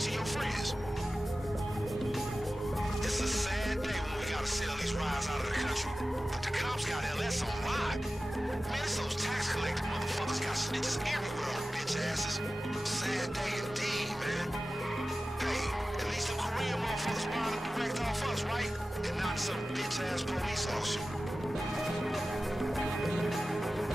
to your friends.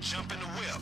jumping the whip.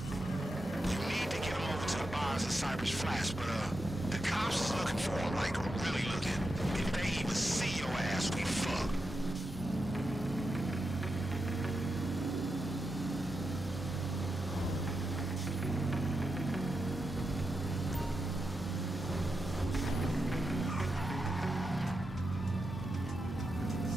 You need to get him over to the bars of Cypress Flats, but uh, the cops is looking for him, like really looking.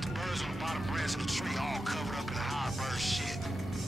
like the birds on the bottom branch of the tree all covered up in high bird shit.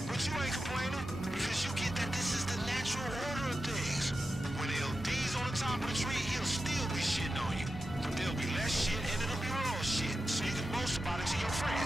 But you ain't complaining because you get that this is the natural order of things. When LD's on the top of the tree, he'll still be shitting on you. But there'll be less shit and it'll be raw shit. So you can boast about it to your friends.